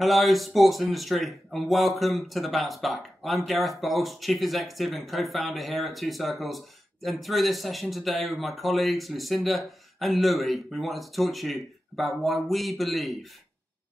Hello, sports industry, and welcome to the Bounce Back. I'm Gareth Balch, Chief Executive and co founder here at Two Circles. And through this session today with my colleagues Lucinda and Louis, we wanted to talk to you about why we believe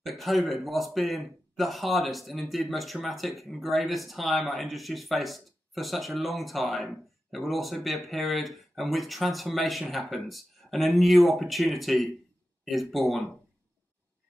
that COVID, whilst being the hardest and indeed most traumatic and gravest time our industry's faced for such a long time, there will also be a period in which transformation happens and a new opportunity is born.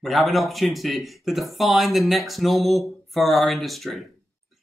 We have an opportunity to define the next normal for our industry.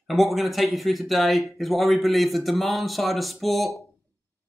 And what we're going to take you through today is why we believe the demand side of sport,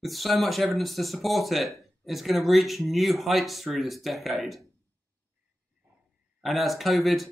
with so much evidence to support it, is going to reach new heights through this decade. And as COVID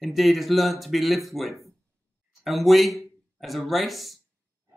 indeed is learnt to be lived with, and we, as a race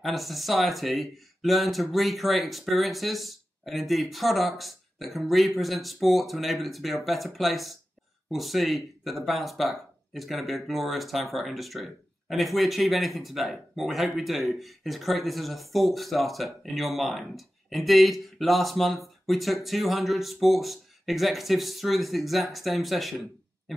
and a society, learn to recreate experiences and indeed products that can represent sport to enable it to be a better place we'll see that the bounce back is going to be a glorious time for our industry. And if we achieve anything today, what we hope we do is create this as a thought starter in your mind. Indeed, last month we took 200 sports executives through this exact same session. In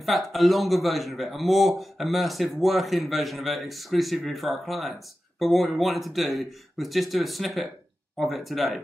fact, a longer version of it, a more immersive working version of it exclusively for our clients. But what we wanted to do was just do a snippet of it today.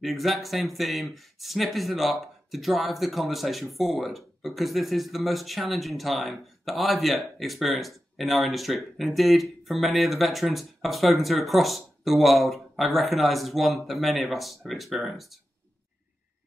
The exact same theme, snippet it up to drive the conversation forward because this is the most challenging time that I've yet experienced in our industry. And indeed, from many of the veterans I've spoken to across the world, I recognise as one that many of us have experienced.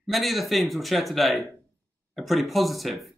Many of the themes we'll share today are pretty positive,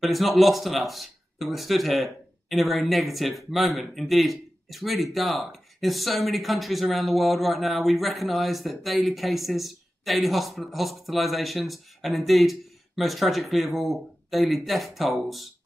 but it's not lost on us that we're stood here in a very negative moment. Indeed, it's really dark. In so many countries around the world right now, we recognise that daily cases, daily hospitalizations, and indeed most tragically of all, daily death tolls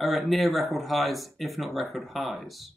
are at near record highs, if not record highs.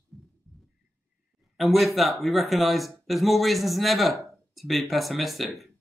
And with that, we recognise there's more reasons than ever to be pessimistic.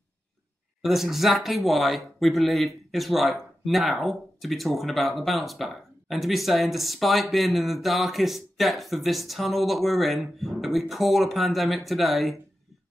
But that's exactly why we believe it's right now to be talking about the bounce back. And to be saying, despite being in the darkest depth of this tunnel that we're in, that we call a pandemic today,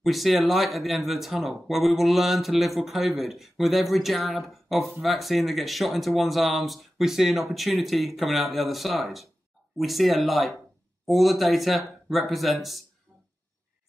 we see a light at the end of the tunnel where we will learn to live with COVID. With every jab of vaccine that gets shot into one's arms, we see an opportunity coming out the other side. We see a light. All the data represents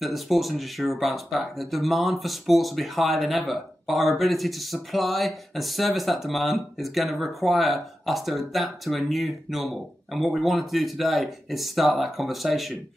that the sports industry will bounce back, that demand for sports will be higher than ever. But our ability to supply and service that demand is going to require us to adapt to a new normal. And what we want to do today is start that conversation.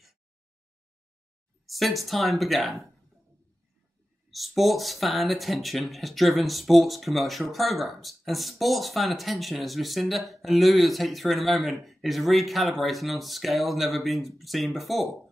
Since time began, Sports fan attention has driven sports commercial programs. And sports fan attention, as Lucinda and Louis will take you through in a moment, is recalibrating on scales never been seen before.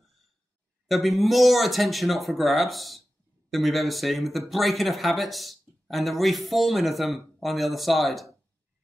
There'll be more attention up for grabs than we've ever seen with the breaking of habits and the reforming of them on the other side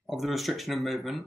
of the restriction of movement.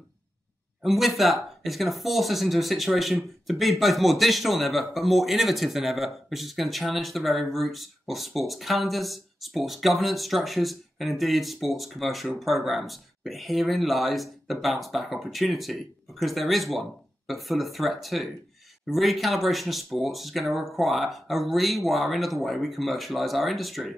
And with that, it's going to force us into a situation to be both more digital than ever, but more innovative than ever, which is going to challenge the very roots of sports calendars, sports governance structures, and indeed sports commercial programs. But herein lies the bounce back opportunity, because there is one, but full of threat too. The recalibration of sports is going to require a rewiring of the way we commercialize our industry.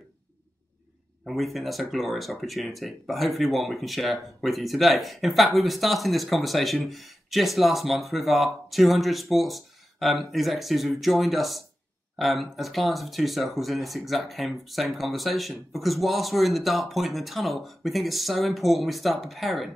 And we think that's a glorious opportunity, but hopefully one we can share with you today. In fact, we were starting this conversation just last month with our 200 sports um, executives who've joined us um, as clients of Two Circles in this exact same conversation. Because whilst we're in the dark point in the tunnel, we think it's so important we start preparing.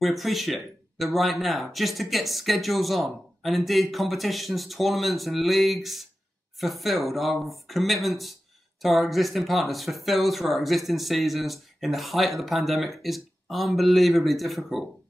We appreciate that right now, just to get schedules on, and indeed competitions, tournaments, and leagues fulfilled, our commitments to our existing partners, fulfilled through our existing seasons in the height of the pandemic is unbelievably difficult.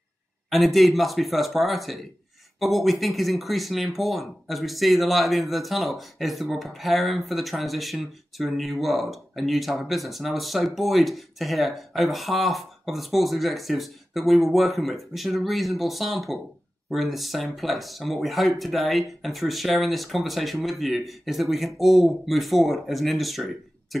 And indeed must be first priority. But what we think is increasingly important as we see the light at the end of the tunnel is that we're preparing for the transition to a new world, a new type of business. And I was so buoyed to hear over half of the sports executives that we were working with, which is a reasonable sample, we're in the same place. And what we hope today and through sharing this conversation with you is that we can all move forward as an industry to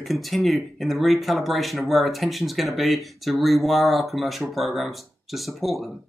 continue in the recalibration of where attention is going to be to rewire our commercial programs to support them.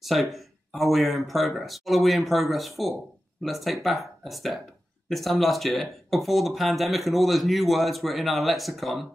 So are we in progress? What are we in progress for? Let's take back a step. This time last year, before the pandemic and all those new words were in our lexicon,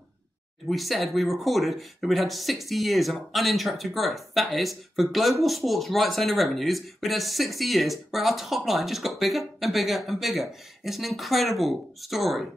we said we recorded that we'd had 60 years of uninterrupted growth. That is, for global sports rights owner revenues, we'd had 60 years where our top line just got bigger and bigger and bigger. It's an incredible story.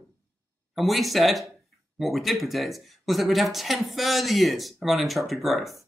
And we said, what we did predict, was that we'd have 10 further years of uninterrupted growth.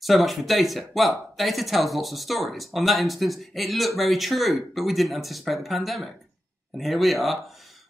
So much for data. Well, data tells lots of stories. On that instance, it looked very true, but we didn't anticipate the pandemic. And here we are,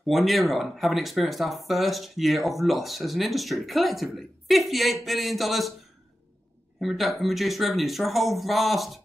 one year on, having experienced our first year of loss as an industry, collectively. $58 billion in, redu- in reduced revenues through a whole vast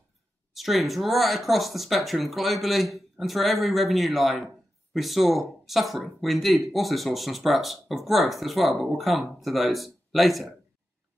streams right across the spectrum globally and through every revenue line we saw suffering. We indeed also saw some sprouts of growth as well, but we'll come to those later.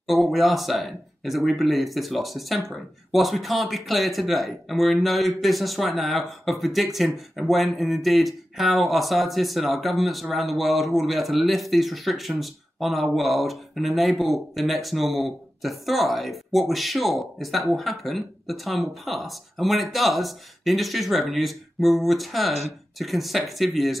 But what we are saying is that we believe this loss is temporary. Whilst we can't be clear today, and we're in no business right now of predicting when and indeed how our scientists and our governments around the world will be able to lift these restrictions on our world and enable the next normal to thrive, what we're sure is that will happen, the time will pass, and when it does, the industry's revenues will return to consecutive years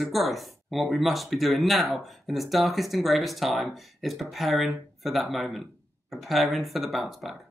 of growth. And what we must be doing now, in this darkest and gravest time, is preparing for that moment preparing for the bounce back.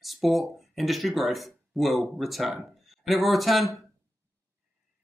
Sport industry growth will return. And it will return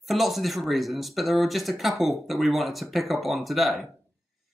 for lots of different reasons, but there are just a couple that we wanted to pick up on today.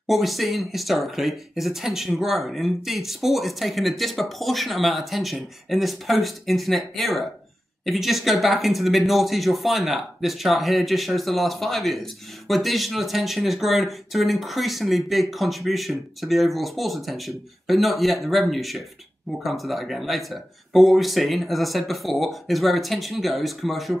What we've seen historically is attention grown. Indeed, sport has taken a disproportionate amount of attention in this post-internet era. If you just go back into the mid noughties, you'll find that. This chart here just shows the last five years, where digital attention has grown to an increasingly big contribution to the overall sports attention, but not yet the revenue shift. We'll come to that again later. But what we've seen, as I said before, is where attention goes, commercial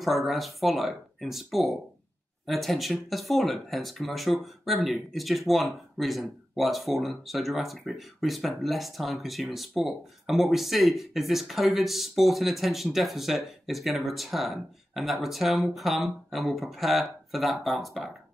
programs follow in sport. And attention has fallen, hence commercial revenue is just one reason why it's fallen so dramatically. We've spent less time consuming sport. And what we see is this COVID sport and attention deficit is going to return. And that return will come and we'll prepare for that bounce back.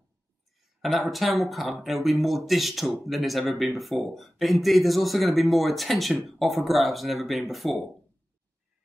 And that return will come and it will be more digital than it's ever been before. But indeed, there's also going to be more attention off offer grabs than ever been before.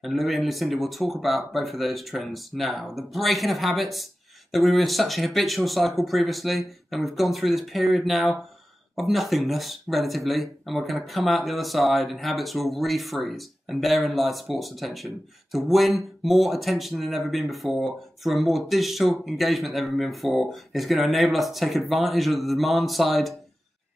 And Louis and Lucinda will talk about both of those trends now. The breaking of habits, that we were in such a habitual cycle previously, and we've gone through this period now of nothingness, relatively, and we're going to come out the other side and habits will refreeze. And therein lies sports attention. To win more attention than ever been before through a more digital engagement than ever been before is going to enable us to take advantage of the demand side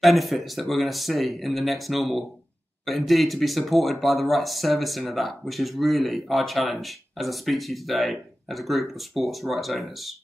benefits that we're going to see in the next normal. But indeed to be supported by the right servicing of that, which is really our challenge as I speak to you today as a group of sports rights owners.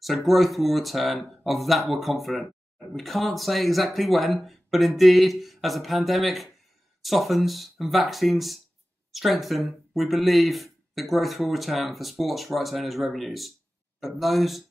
So growth will return. Of that we're confident. We can't say exactly when, but indeed, as the pandemic softens and vaccines strengthen, we believe that growth will return for sports rights owners' revenues. But those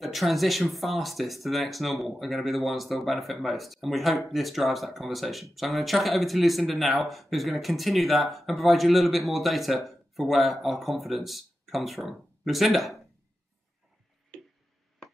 that transition fastest to the next normal are going to be the ones that will benefit most. And we hope this drives that conversation. So I'm going to chuck it over to Lucinda now, who's going to continue that and provide you a little bit more data for where our confidence comes from. Lucinda.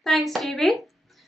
Thanks, GB.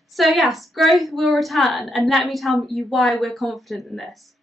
So, yes, growth will return, and let me tell you why we're confident in this.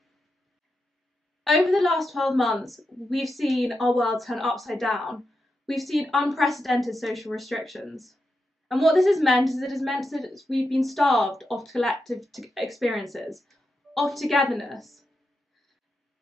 Over the last 12 months, we've seen our world turn upside down. We've seen unprecedented social restrictions. And what this has meant is it has meant that we've been starved of collective experiences, of togetherness.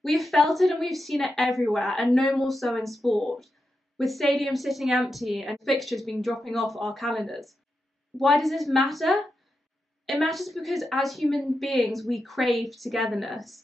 We've felt it and we've seen it everywhere, and no more so in sport, with stadiums sitting empty and fixtures being dropping off our calendars. Why does this matter? It matters because as human beings, we crave togetherness.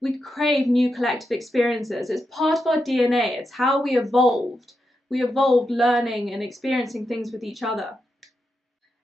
We crave new collective experiences. It's part of our DNA, it's how we evolved. We evolved learning and experiencing things with each other.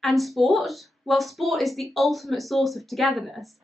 And sport? Well, sport is the ultimate source of togetherness.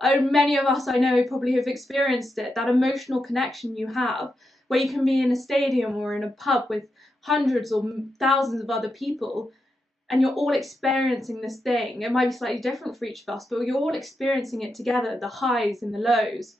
Oh, many of us I know probably have experienced it that emotional connection you have, where you can be in a stadium or in a pub with hundreds or thousands of other people and you're all experiencing this thing. It might be slightly different for each of us, but you're all experiencing it together the highs and the lows.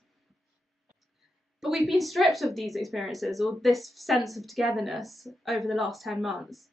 But we've been stripped of these experiences or this sense of togetherness over the last 10 months.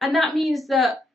And that means that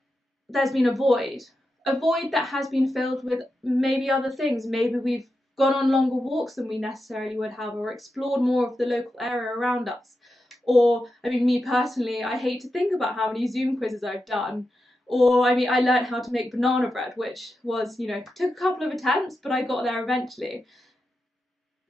there's been a void, a void that has been filled with maybe other things. Maybe we've gone on longer walks than we necessarily would have, or explored more of the local area around us. Or, I mean, me personally, I hate to think about how many Zoom quizzes I've done, Or, I mean, I learned how to make banana bread, which was, you know, took a couple of attempts, but I got there eventually.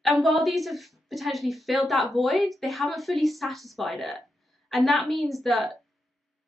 And while these have potentially filled that void, they haven't fully satisfied it. And that means that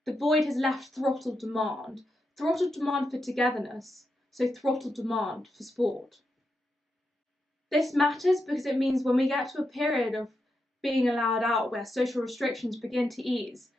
the void has left throttled demand, throttled demand for togetherness, so throttled demand for sport. This matters because it means when we get to a period of being allowed out where social restrictions begin to ease,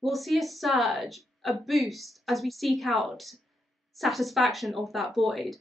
we'll see a surge, a boost as we seek out satisfaction of that void,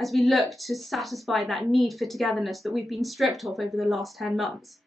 as we look to satisfy that need for togetherness that we've been stripped of over the last 10 months.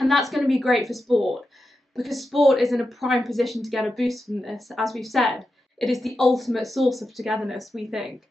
And that's going to be great for sport because sport is in a prime position to get a boost from this. As we've said, it is the ultimate source of togetherness, we think.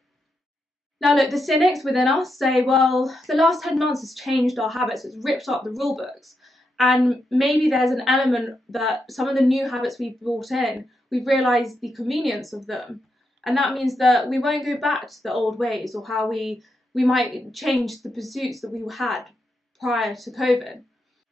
Now, look, the cynics within us say, well, the last 10 months has changed our habits, it's ripped up the rule books. And maybe there's an element that some of the new habits we've brought in, we've realised the convenience of them. And that means that we won't go back to the old ways or how we, we might change the pursuits that we had prior to COVID.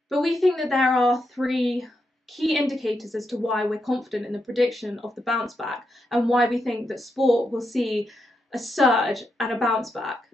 But we think that there are three key indicators as to why we're confident in the prediction of the bounce back and why we think that sport will see a surge and a bounce back.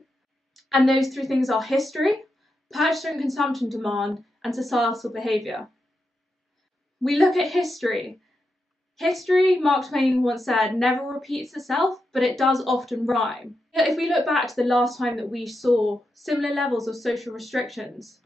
And those three things are history, purchase and consumption demand, and societal behaviour. We look at history. History, Mark Twain once said, never repeats itself, but it does often rhyme. If we look back to the last time that we saw similar levels of social restrictions,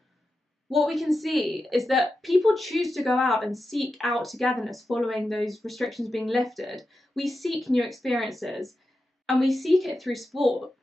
what we can see is that people choose to go out and seek out togetherness following those restrictions being lifted. We seek new experiences and we seek it through sport.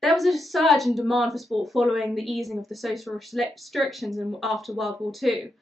There was a surge in demand for sport following the easing of the social restrictions after World War II.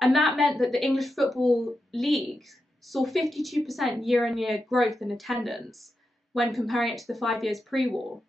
And that meant that the English Football League saw 52% year on year growth in attendance when comparing it to the five years pre war.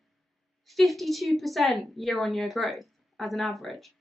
52% year on year growth as an average.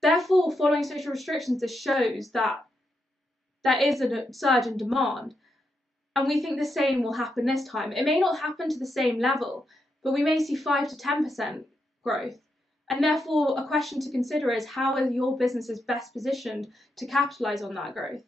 Therefore, following social restrictions, this shows that there is a surge in demand and we think the same will happen this time. It may not happen to the same level, but we may see 5 to 10% growth. And therefore, a question to consider is how are your businesses best positioned to capitalize on that growth?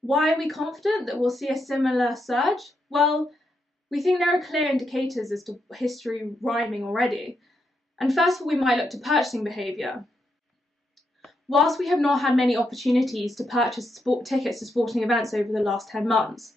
Why are we confident that we'll see a similar surge? Well, we think there are clear indicators as to history rhyming already. And first of all, we might look to purchasing behaviour. Whilst we have not had many opportunities to purchase tickets to sporting events over the last 10 months,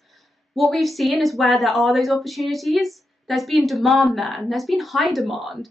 what we've seen is where there are those opportunities, there's been demand there, and there's been high demand.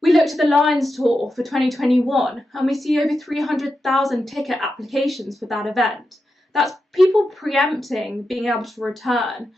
We looked at the Lions Tour for 2021 and we see over 300,000 ticket applications for that event. That's people preempting being able to return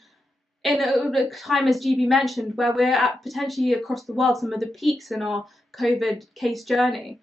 in a, time, as GB mentioned, where we're at potentially across the world some of the peaks in our COVID case journey.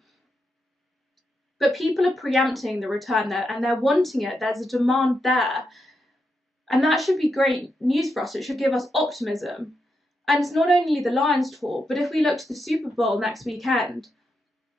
But people are preempting the return there and they're wanting it. There's a demand there. And that should be great news for us. It should give us optimism. And it's not only the Lions tour, but if we look to the Super Bowl next weekend,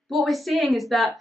what we're seeing is that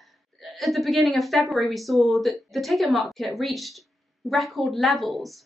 at the beginning of February, we saw that the ticket market reached record levels.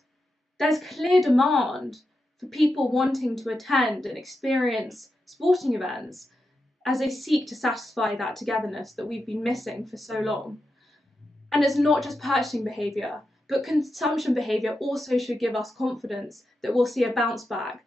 There's clear demand for people wanting to attend and experience sporting events as they seek to satisfy that togetherness that we've been missing for so long. And it's not just purchasing behaviour, but consumption behaviour also should give us confidence that we'll see a bounce back.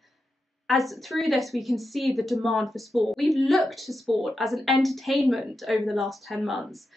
As through this, we can see the demand for sport. We've looked to sport as an entertainment over the last 10 months,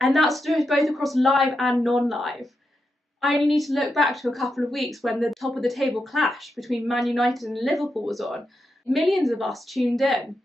and that's both across live and non live. I only need to look back to a couple of weeks when the top of the table clash between Man United and Liverpool was on. Millions of us tuned in.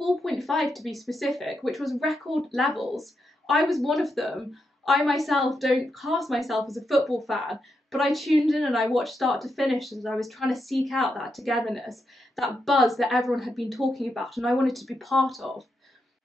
4.5 to be specific, which was record levels. I was one of them. I myself don't class myself as a football fan, but I tuned in and I watched start to finish as I was trying to seek out that togetherness, that buzz that everyone had been talking about and I wanted to be part of.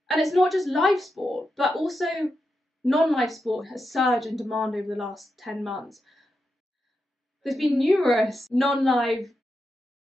And it's not just live sport, but also non live sport has surged in demand over the last 10 months. There's been numerous non live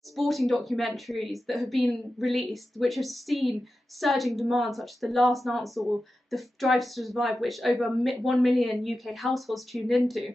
sporting documentaries that have been released, which have seen surging demand, such as The Last Dance or The Drive to Survive, which over 1 million UK households tuned into.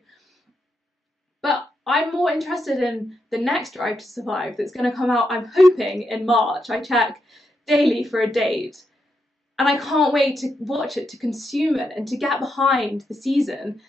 But I'm more interested in the next Drive to Survive that's going to come out, I'm hoping, in March. I check daily for a date. And I can't wait to watch it, to consume it, and to get behind the season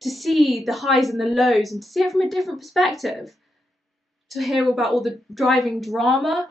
to see the highs and the lows and to see it from a different perspective, to hear about all the driving drama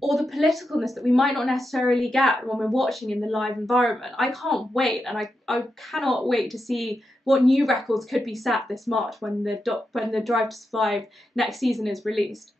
or the politicalness that we might not necessarily get when we're watching in the live environment. I can't wait, and I, I cannot wait to see what new records could be set this March when the when the Drive to Survive next season is released.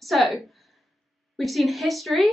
So, we've seen history,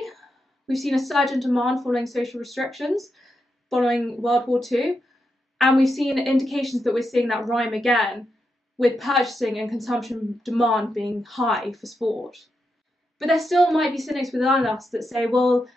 we've seen a surge in demand following social restrictions, following World War II, and we've seen indications that we're seeing that rhyme again with purchasing and consumption demand being high for sport. But there still might be cynics within us that say, well,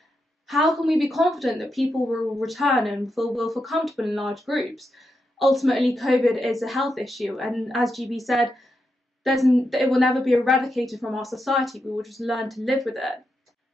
how can we be confident that people will return and will, feel comfortable in large groups? Ultimately, COVID is a health issue, and as GB said, there's, it will never be eradicated from our society. We will just learn to live with it.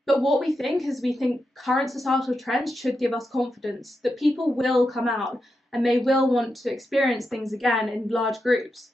But what we think is we think current societal trends should give us confidence that people will come out and they will want to experience things again in large groups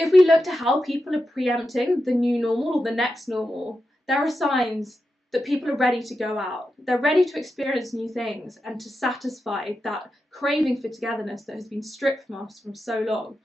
if we look to how people are preempting the new normal or the next normal, there are signs that people are ready to go out. They're ready to experience new things and to satisfy that craving for togetherness that has been stripped from us from so long.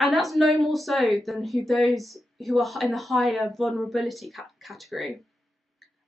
And that's no more so than who those who are in the higher vulnerability category.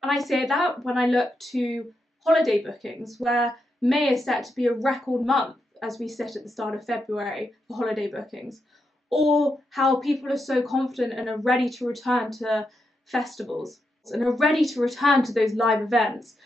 And I say that when I look to holiday bookings, where May is set to be a record month as we sit at the start of February for holiday bookings or how people are so confident and are ready to return to festivals and are ready to return to those live events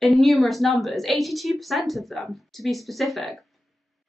in numerous numbers 82% of them to be specific.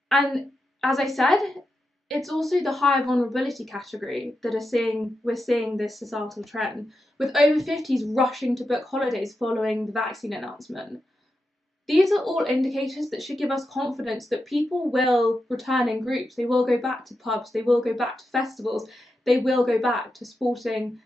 And as i said it's also the higher vulnerability category that are seeing we're seeing this societal trend with over 50s rushing to book holidays following the vaccine announcement these are all indicators that should give us confidence that people will return in groups. They will go back to pubs, they will go back to festivals, they will go back to sporting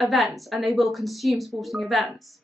events, and they will consume sporting events.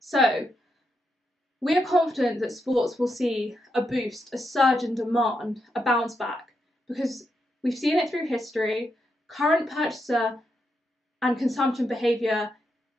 So, we are confident that sports will see a boost, a surge in demand, a bounce back, because we've seen it through history. Current purchaser and consumption behaviour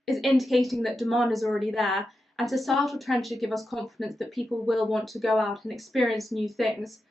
is indicating that demand is already there, and societal trends should give us confidence that people will want to go out and experience new things.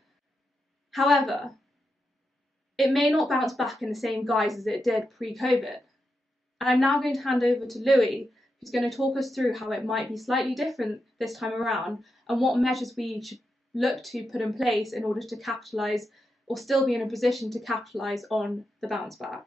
However, it may not bounce back in the same guise as it did pre COVID. And I'm now going to hand over to Louis, who's going to talk us through how it might be slightly different this time around and what measures we should look to put in place in order to capitalise or still be in a position to capitalise on the bounce back.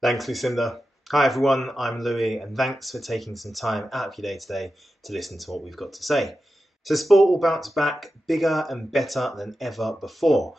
Thanks, Lucinda. Hi everyone, I'm Louis, and thanks for taking some time out of your day today to listen to what we've got to say. So, sport will bounce back bigger and better than ever before.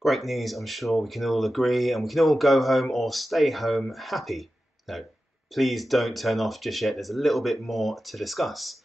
Great news, I'm sure we can all agree, and we can all go home or stay home happy. No, please don't turn off just yet, there's a little bit more to discuss.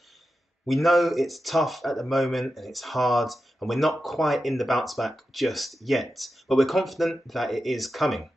We know it's tough at the moment and it's hard, and we're not quite in the bounce back just yet, but we're confident that it is coming.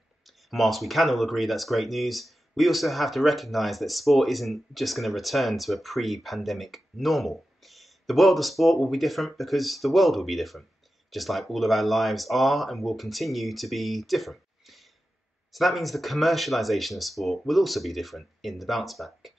And whilst we can all agree that's great news, we also have to recognise that sport isn't just going to return to a pre pandemic normal. The world of sport will be different because the world will be different, just like all of our lives are and will continue to be different. So that means the commercialisation of sport will also be different in the bounce back.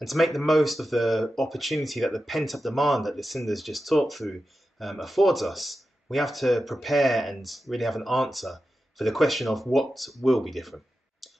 And to make the most of the opportunity that the pent up demand that Lucinda's just talked through um, affords us, we have to prepare and really have an answer for the question of what will be different.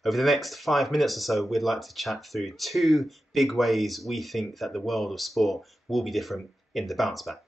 Over the next five minutes or so, we'd like to chat through two big ways we think that the world of sport will be different in the bounce back.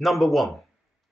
Number one,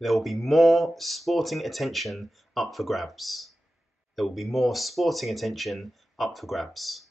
there will be more sporting attention up for grabs. There will be more sporting attention up for grabs.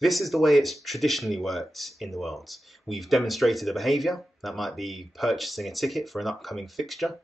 This is the way it's traditionally worked in the world. We've demonstrated a behaviour, that might be purchasing a ticket for an upcoming fixture.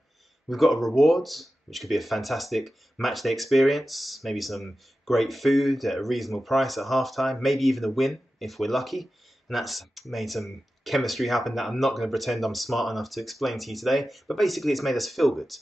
We've got a reward, which could be a fantastic match day experience, maybe some great food at a reasonable price at halftime, maybe even a win if we're lucky. And that's made some chemistry happen that I'm not going to pretend I'm smart enough to explain to you today, but basically it's made us feel good.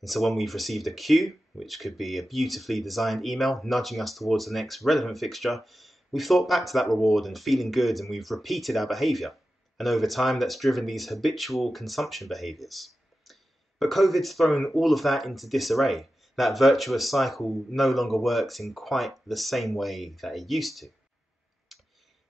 And so when we've received a cue, which could be a beautifully designed email nudging us towards the next relevant fixture, we've thought back to that reward and feeling good and we've repeated our behaviour. And over time, that's driven these habitual consumption behaviours. But COVID's thrown all of that into disarray. That virtuous cycle no longer works in quite the same way that it used to.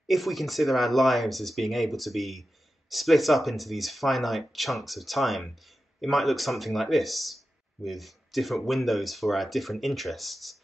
If we consider our lives as being able to be Split up into these finite chunks of time, it might look something like this, with different windows for our different interests.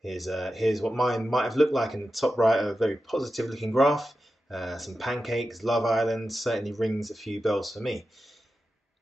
Here's, uh, here's what mine might have looked like in the top right, a very positive looking graph. Uh, some pancakes, Love Island certainly rings a few bells for me.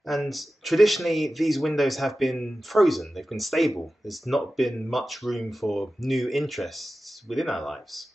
And traditionally, these windows have been frozen, they've been stable. There's not been much room for new interests within our lives.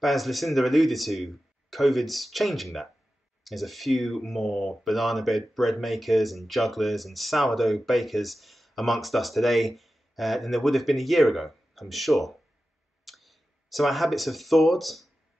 But as Lucinda alluded to, COVID's changing that. There's a few more banana bread, bread makers and jugglers and sourdough bakers amongst us today uh, than there would have been a year ago, I'm sure. So our habits have thawed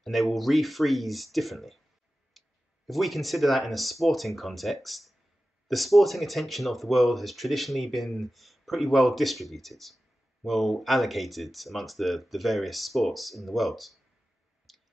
and they will refreeze differently. If we consider that in a sporting context, the sporting attention of the world has traditionally been pretty well distributed, well allocated amongst the, the various sports in the world.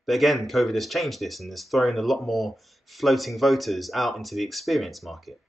But again, COVID has changed this and has thrown a lot more floating voters out into the experience market.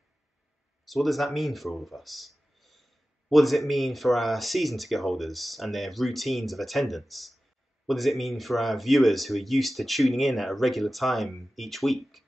So, what does that mean for all of us? What does it mean for our season ticket holders and their routines of attendance? What does it mean for our viewers who are used to tuning in at a regular time each week?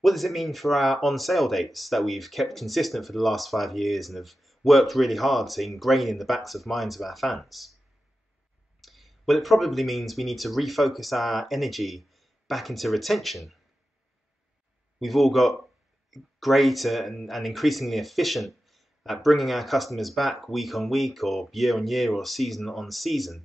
What does it mean for our on sale dates that we've kept consistent for the last five years and have worked really hard to ingrain in the backs of minds of our fans? Well, it probably means we need to refocus our energy back into retention. We've all got greater and, and increasingly efficient at bringing our customers back week on week or year on year or season on season.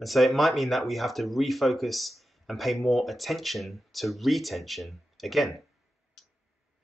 And so it might mean that we have to refocus and pay more attention to retention again.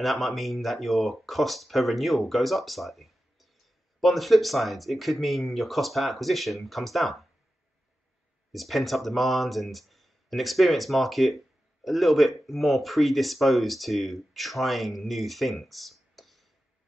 And that might mean that your cost per renewal goes up slightly. But on the flip side, it could mean your cost per acquisition comes down. There's pent up demand and an experienced market a little bit more predisposed to trying new things.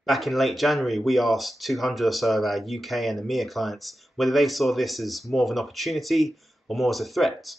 Back in late January, we asked 200 or so of our UK and EMEA clients whether they saw this as more of an opportunity or more as a threat.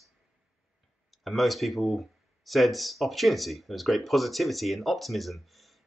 And most people said opportunity. There was great positivity and optimism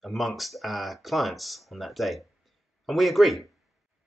amongst our clients on that day. And we agree.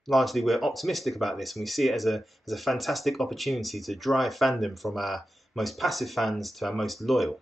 Largely, we're optimistic about this and we see it as a, as a fantastic opportunity to drive fandom from our most passive fans to our most loyal,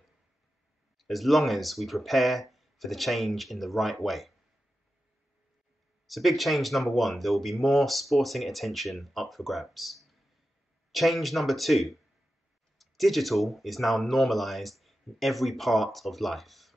as long as we prepare for the change in the right way. So, big change number one there will be more sporting attention up for grabs. Change number two digital is now normalized in every part of life.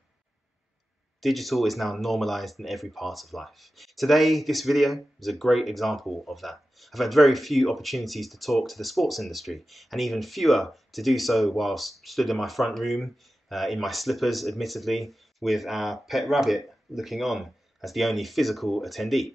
Digital is now normalized in every part of life. Today, this video is a great example of that. I've had very few opportunities to talk to the sports industry, and even fewer to do so whilst stood in my front room, uh, in my slippers, admittedly, with our pet rabbit looking on as the only physical attendee.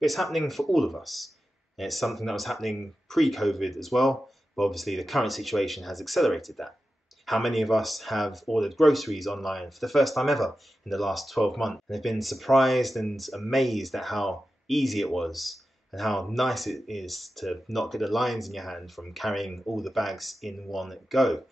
But it's happening for all of us. And it's something that was happening pre COVID as well, but obviously the current situation has accelerated that. How many of us have ordered groceries online for the first time ever in the last 12 months and have been surprised and amazed at how easy it was and how nice it is to not get the lines in your hand from carrying all the bags in one go?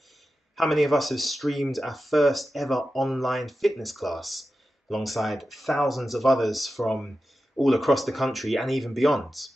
How many of us have streamed our first ever online fitness class alongside thousands of others from all across the country and even beyond.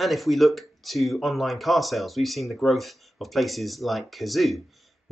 And if we look to online car sales, we've seen the growth of places like Cazoo,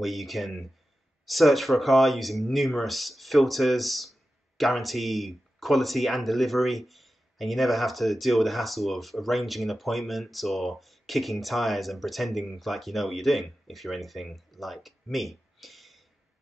where you can search for a car using numerous filters, guarantee quality and delivery, and you never have to deal with the hassle of arranging an appointment or kicking tires and pretending like you know what you're doing if you're anything like me.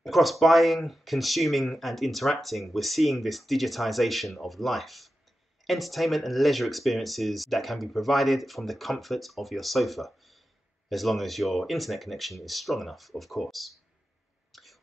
Across buying, consuming, and interacting, we're seeing this digitization of life. Entertainment and leisure experiences that can be provided from the comfort of your sofa, as long as your internet connection is strong enough, of course.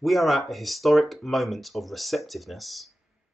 We are at a historic moment of receptiveness,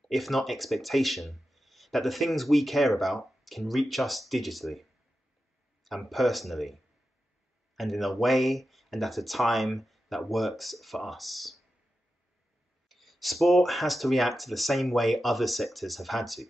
if not expectation, that the things we care about can reach us digitally and personally, and in a way and at a time that works for us. Sport has to react the same way other sectors have had to.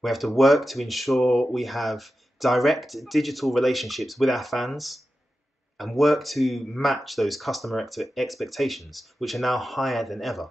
We have to work to ensure we have direct digital relationships with our fans and work to match those customer expectations, which are now higher than ever.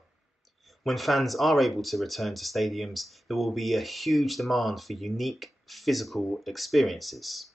When fans are able to return to stadiums, there will be a huge demand for unique physical experiences.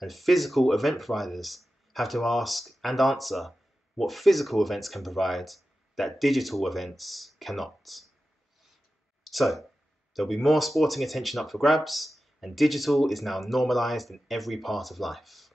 And physical event providers have to ask and answer what physical events can provide that digital events cannot. So, there'll be more sporting attention up for grabs, and digital is now normalised in every part of life.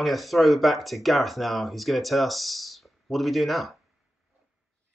I'm going to throw back to Gareth now. He's going to tell us what do we do now?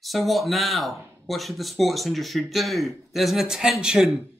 So, what now? What should the sports industry do? There's an attention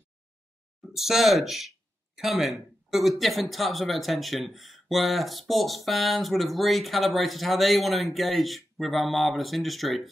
surge coming, but with different types of attention, where sports fans would have recalibrated how they want to engage with our marvellous industry.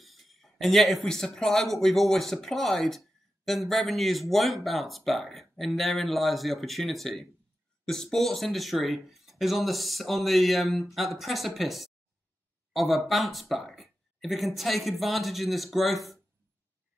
And yet, if we supply what we've always supplied, then the revenues won't bounce back, and therein lies the opportunity. The sports industry is on the on the um, at the precipice of a bounce back. If it can take advantage in this growth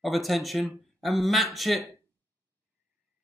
of attention and match it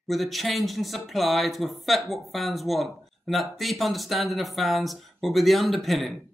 with a change in supply to affect what fans want, and that deep understanding of fans will be the underpinning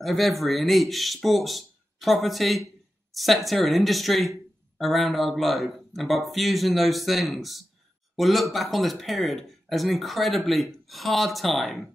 of every and each sports property, sector, and industry around our globe. And by fusing those things, we'll look back on this period as an incredibly hard time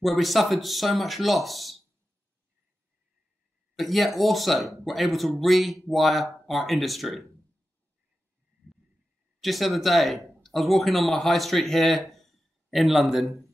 where we suffered so much loss, but yet also were able to rewire our industry. Just the other day, I was walking on my high street here in London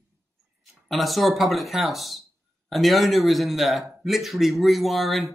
and I saw a public house and the owner was in there literally rewiring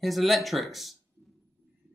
his electrics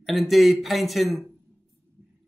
and indeed painting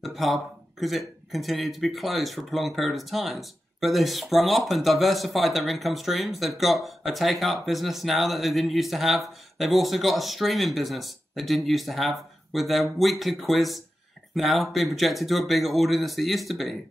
the pub because it continued to be closed for a prolonged period of times. But they've sprung up and diversified their income streams. They've got a takeout business now that they didn't used to have. They've also got a streaming business they didn't used to have with their weekly quiz now being projected to a bigger audience than it used to be.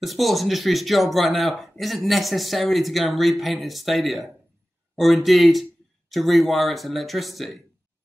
The sports industry's job right now isn't necessarily to go and repaint its stadia or indeed to rewire its electricity.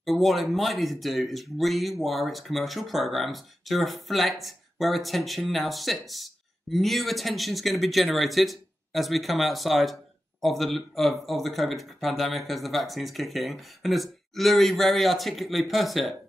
But what it might need to do is rewire its commercial programs to reflect where attention now sits. New attention is going to be generated as we come outside of the of, of the COVID pandemic as the vaccines kick in. And as Louis very articulately put it,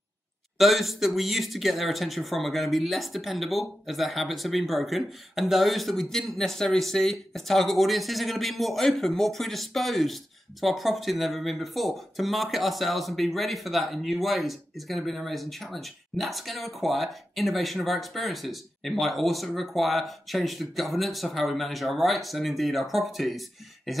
those that we used to get their attention from are going to be less dependable as their habits have been broken. And those that we didn't necessarily see as target audiences are going to be more open, more predisposed to our property than ever been before. To market ourselves and be ready for that in new ways is going to be an amazing challenge. And that's going to require innovation of our experiences. It might also require change to governance of how we manage our rights and indeed our properties. It's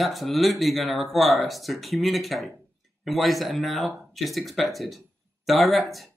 absolutely going to require us to communicate in ways that are now just expected. Direct,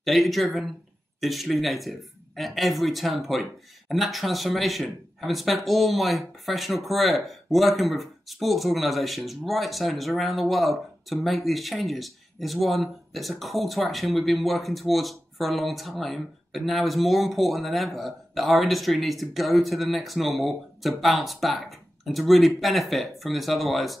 data driven, digitally native at every turn point. And that transformation, having spent all my professional career working with sports organisations, rights owners around the world to make these changes, is one that's a call to action we've been working towards for a long time, but now is more important than ever that our industry needs to go to the next normal to bounce back and to really benefit from this otherwise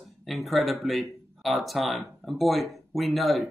incredibly hard time. And boy, we know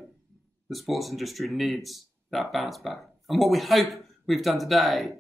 the sports industry needs that bounce back. And what we hope we've done today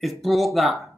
is brought that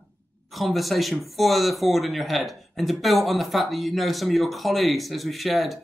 conversation further forward in your head and to build on the fact that you know some of your colleagues, as we've shared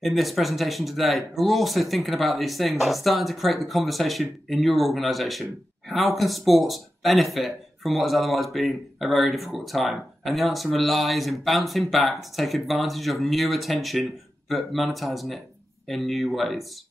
in this presentation today, are also thinking about these things and starting to create the conversation in your organisation. How can sports benefit from what has otherwise been a very difficult time? And the answer relies in bouncing back to take advantage of new attention, but monetizing it in new ways.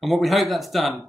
And what we hope that's done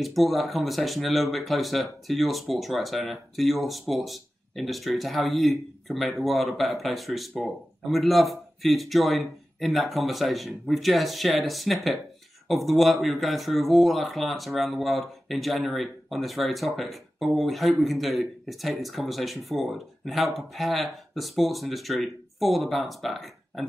is brought that conversation a little bit closer to your sports rights owner, to your sports industry, to how you can make the world a better place through sport. And we'd love for you to join in that conversation. We've just shared a snippet of the work we were going through with all our clients around the world in January on this very topic. But what we hope we can do is take this conversation forward and help prepare the sports industry for the bounce back and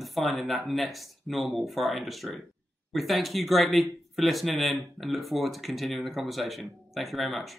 defining that next normal for our industry. We thank you greatly for listening in and look forward to continuing the conversation. Thank you very much.